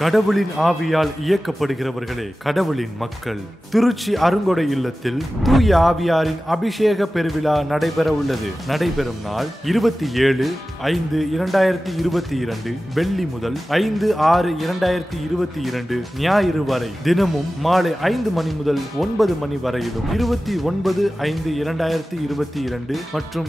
கடவுளின் ஆவியால் இயக்கப்படுகிறவர்களே கடவுளின் மக்கள். திருச்சி அருங்கொடை இல்லத்தில் தூய ஆவியாரின் அபிஷேக பெருவிழா நடைபெற உள்ளது. நடைபெறும் நாள் இருபத்தி ஏழு ஐந்து இரண்டாயிரத்தி இருபத்தி இரண்டு வெள்ளி முதல் ஐந்து ஆறு இரண்டாயிரத்தி இருபத்தி இரண்டு ஞாயிறு வரை. தினமும் மாலை ஐந்து மணி முதல் ஒன்பது மணி வரையிலும் இருபத்தி ஒன்பது ஐந்து இரண்டாயிரத்தி இருபத்தி இரண்டு மற்றும்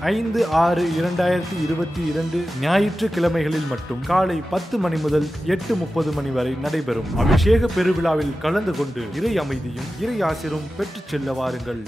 ஐந்து ஆறு இரண்டாயிரத்தி இருபத்தி இரண்டு ஞாயிற்றுக்கிழமைகளில் மட்டும் காலை பத்து மணி முதல் எட்டு முப்பது மணி வரை நடைபெறும் அபிஷேக பெருவிழாவில் கலந்து கொண்டு இறை அமைதியும் இறை ஆசிரும் பெற்றுச் செல்ல வாருங்கள்.